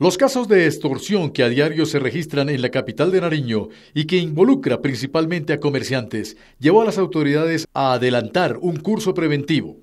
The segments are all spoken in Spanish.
Los casos de extorsión que a diario se registran en la capital de Nariño y que involucra principalmente a comerciantes llevó a las autoridades a adelantar un curso preventivo.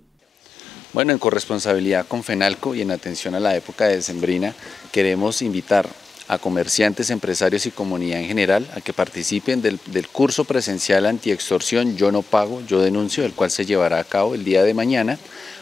Bueno, en corresponsabilidad con FENALCO y en atención a la época de Sembrina, queremos invitar a comerciantes, empresarios y comunidad en general a que participen del, curso presencial antiextorsión Yo no pago, yo denuncio, el cual se llevará a cabo el día de mañana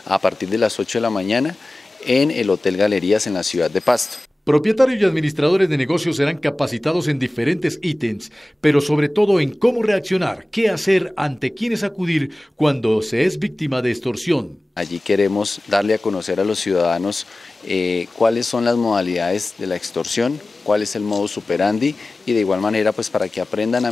a partir de las 8 de la mañana en el Hotel Galerías en la ciudad de Pasto. Propietarios y administradores de negocios serán capacitados en diferentes ítems, pero sobre todo en cómo reaccionar, qué hacer, ante quiénes acudir cuando se es víctima de extorsión. Allí queremos darle a conocer a los ciudadanos eh, cuáles son las modalidades de la extorsión, cuál es el modo superandi y de igual manera pues para que aprendan a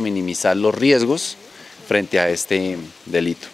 minimizar los riesgos frente a este delito.